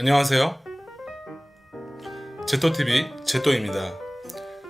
안녕하세요. 제토TV 제토입니다.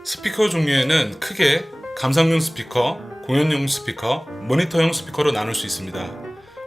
스피커 종류에는 크게 감상용 스피커, 공연용 스피커, 모니터용 스피커로 나눌 수 있습니다.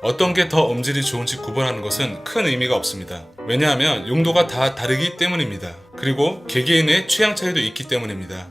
어떤 게 더 음질이 좋은지 구분하는 것은 큰 의미가 없습니다. 왜냐하면 용도가 다 다르기 때문입니다. 그리고 개개인의 취향 차이도 있기 때문입니다.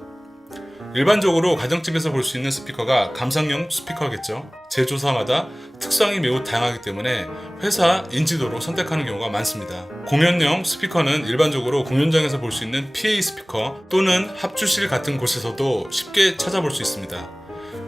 일반적으로 가정집에서 볼 수 있는 스피커가 감상용 스피커겠죠. 제조사마다 특성이 매우 다양하기 때문에 회사 인지도로 선택하는 경우가 많습니다. 공연용 스피커는 일반적으로 공연장에서 볼 수 있는 PA 스피커 또는 합주실 같은 곳에서도 쉽게 찾아볼 수 있습니다.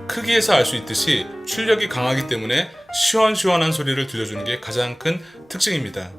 크기에서 알 수 있듯이 출력이 강하기 때문에 시원시원한 소리를 들려주는 게 가장 큰 특징입니다.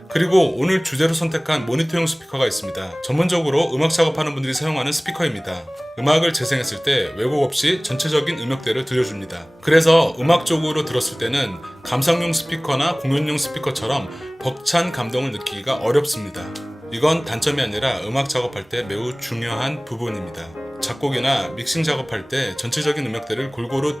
그리고 오늘 주제로 선택한 모니터용 스피커가 있습니다. 전문적으로 음악 작업하는 분들이 사용하는 스피커입니다. 음악을 재생했을 때 왜곡 없이 전체적인 음역대를 들려줍니다. 그래서 음악적으로 들었을 때는 감상용 스피커나 공연용 스피커처럼 벅찬 감동을 느끼기가 어렵습니다. 이건 단점이 아니라 음악 작업할 때 매우 중요한 부분입니다. 작곡이나 믹싱 작업할 때 전체적인 음역대를 골고루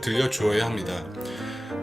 들려주어야 합니다.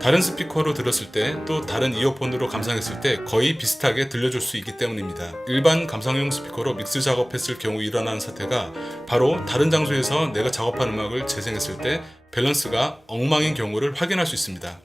다른 스피커로 들었을 때 또 다른 이어폰으로 감상했을 때 거의 비슷하게 들려줄 수 있기 때문입니다. 일반 감상용 스피커로 믹스 작업했을 경우 일어나는 사태가 바로 다른 장소에서 내가 작업한 음악을 재생했을 때 밸런스가 엉망인 경우를 확인할 수 있습니다.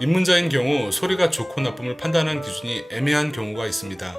입문자인 경우 소리가 좋고 나쁨을 판단하는 기준이 애매한 경우가 있습니다.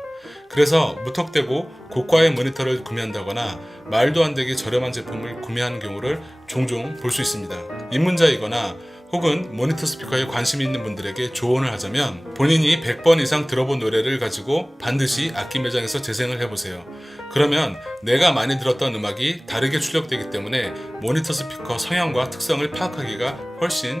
그래서 무턱대고 고가의 모니터를 구매한다거나 말도 안 되게 저렴한 제품을 구매하는 경우를 종종 볼 수 있습니다. 입문자이거나 혹은 모니터 스피커에 관심이 있는 분들에게 조언을 하자면 본인이 100번 이상 들어본 노래를 가지고 반드시 악기 매장에서 재생을 해보세요. 그러면 내가 많이 들었던 음악이 다르게 출력되기 때문에 모니터 스피커 성향과 특성을 파악하기가 훨씬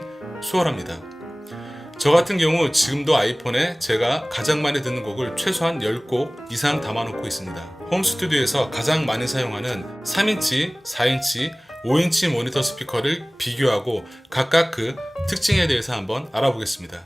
수월합니다. 저 같은 경우 지금도 아이폰에 제가 가장 많이 듣는 곡을 최소한 10곡 이상 담아놓고 있습니다. 홈 스튜디오에서 가장 많이 사용하는 3인치, 4인치, 5인치 모니터 스피커를 비교하고 각각 그 특징에 대해서 한번 알아보겠습니다.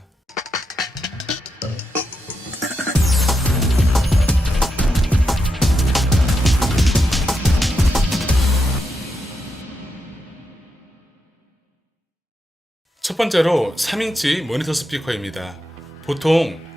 첫 번째로 3인치 모니터 스피커입니다. 보통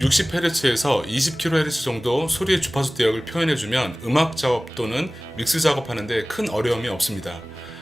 60Hz에서 20kHz 정도 소리의 주파수 대역을 표현해주면 음악 작업 또는 믹스 작업하는데 큰 어려움이 없습니다.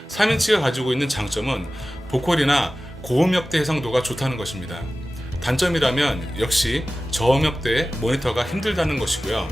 3인치가 가지고 있는 장점은 보컬이나 고음역대 해상도가 좋다는 것입니다. 단점이라면 역시 저음역대 모니터가 힘들다는 것이고요.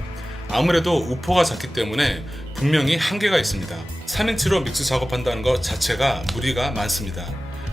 아무래도 우포가 작기 때문에 분명히 한계가 있습니다. 3인치로 믹스 작업한다는 것 자체가 무리가 많습니다.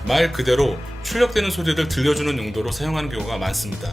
말 그대로 출력되는 소리를 들려주는 용도로 사용하는 경우가 많습니다.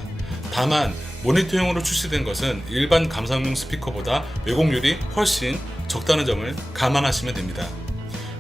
다만 모니터용으로 출시된 것은 일반 감상용 스피커보다 왜곡률이 훨씬 적다는 점을 감안하시면 됩니다.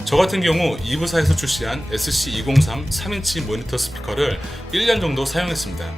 저 같은 경우 이브사에서 출시한 SC203 3인치 모니터 스피커를 1년 정도 사용했습니다.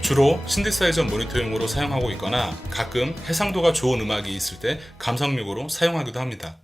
주로 신디사이저 모니터용으로 사용하고 있거나 가끔 해상도가 좋은 음악이 있을 때 감상용으로 사용하기도 합니다.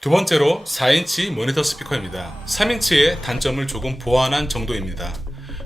두 번째로 4인치 모니터 스피커입니다. 3인치의 단점을 조금 보완한 정도입니다.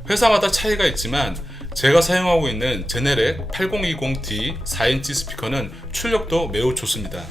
회사마다 차이가 있지만 제가 사용하고 있는 제네렉 8020D 4인치 스피커는 출력도 매우 좋습니다.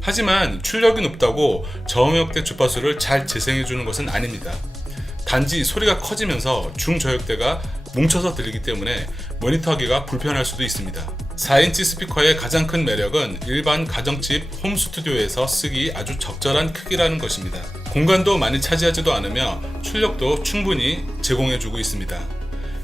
하지만 출력이 높다고 저음역대 주파수를 잘 재생해주는 것은 아닙니다. 단지 소리가 커지면서 중저역대가 뭉쳐서 들리기 때문에 모니터하기가 불편할 수도 있습니다. 4인치 스피커의 가장 큰 매력은 일반 가정집 홈 스튜디오에서 쓰기 아주 적절한 크기라는 것입니다. 공간도 많이 차지하지도 않으며 출력도 충분히 제공해주고 있습니다.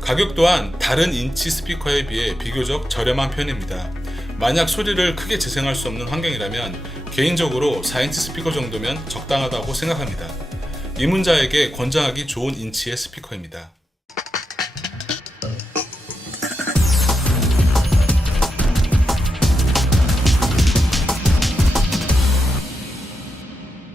가격 또한 다른 인치 스피커에 비해 비교적 저렴한 편입니다. 만약 소리를 크게 재생할 수 없는 환경이라면 개인적으로 4인치 스피커 정도면 적당하다고 생각합니다. 입문자에게 권장하기 좋은 인치의 스피커입니다.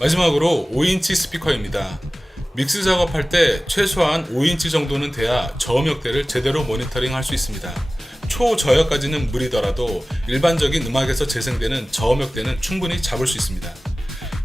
마지막으로 5인치 스피커입니다. 믹스 작업할 때 최소한 5인치 정도는 돼야 저음역대를 제대로 모니터링 할 수 있습니다. 초저역까지는 무리더라도 일반적인 음악에서 재생되는 저음역대는 충분히 잡을 수 있습니다.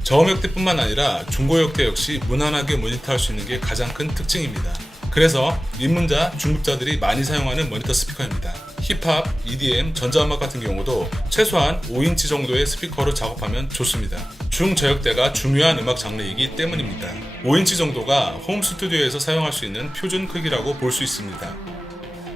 저음역대뿐만 아니라 중고역대 역시 무난하게 모니터할 수 있는 게 가장 큰 특징입니다. 그래서 입문자, 중급자들이 많이 사용하는 모니터 스피커입니다. 힙합, EDM, 전자음악 같은 경우도 최소한 5인치 정도의 스피커로 작업하면 좋습니다. 중저역대가 중요한 음악 장르이기 때문입니다. 5인치 정도가 홈 스튜디오에서 사용할 수 있는 표준 크기라고 볼 수 있습니다.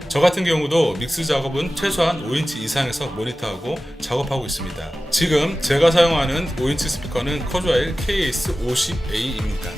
저 같은 경우도 믹스 작업은 최소한 5인치 이상에서 모니터하고 작업하고 있습니다. 지금 제가 사용하는 5인치 스피커는 커즈와일 KS50A입니다.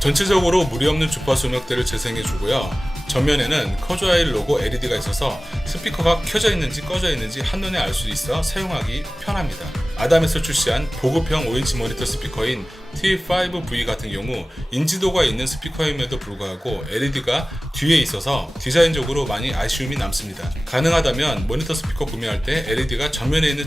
전체적으로 무리 없는 주파수 음역대를 재생해 주고요. 전면에는 커즈와일 로고 LED가 있어서 스피커가 켜져 있는지 꺼져 있는지 한눈에 알 수 있어 사용하기 편합니다. 아담에서 출시한 보급형 5인치 모니터 스피커인 T5V 같은 경우 인지도가 있는 스피커임에도 불구하고 LED가 뒤에 있어서 디자인적으로 많이 아쉬움이 남습니다. 가능하다면 모니터 스피커 구매할 때 LED가 전면에 있는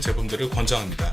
제품들을 권장합니다.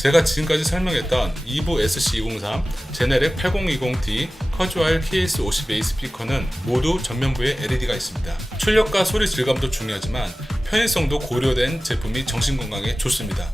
제가 지금까지 설명했던 이부 SC203, 제네렉 8020D, 커즈와일 KS50A 스피커는 모두 전면부에 LED가 있습니다. 출력과 소리 질감도 중요하지만 편의성도 고려된 제품이 정신건강에 좋습니다.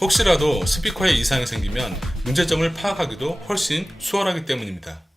혹시라도 스피커에 이상이 생기면 문제점을 파악하기도 훨씬 수월하기 때문입니다.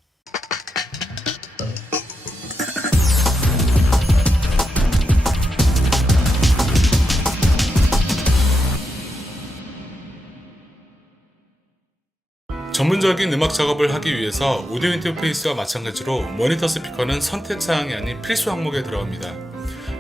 전문적인 음악 작업을 하기 위해서 오디오 인터페이스와 마찬가지로 모니터 스피커는 선택 사항이 아닌 필수 항목에 들어갑니다.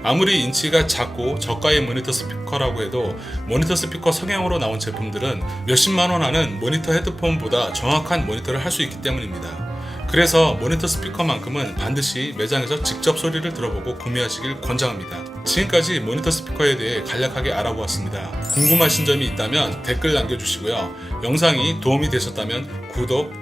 아무리 인치가 작고 저가의 모니터 스피커라고 해도 모니터 스피커 성형으로 나온 제품들은 몇십만 원 하는 모니터 헤드폰보다 정확한 모니터를 할 수 있기 때문입니다. 그래서 모니터 스피커만큼은 반드시 매장에서 직접 소리를 들어보고 구매하시길 권장합니다. 지금까지 모니터 스피커에 대해 간략하게 알아보았습니다. 궁금하신 점이 있다면 댓글 남겨주시고요. 영상이 도움이 되셨다면 구독,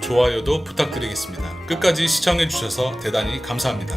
좋아요도 부탁드리겠습니다. 끝까지 시청해주셔서 대단히 감사합니다.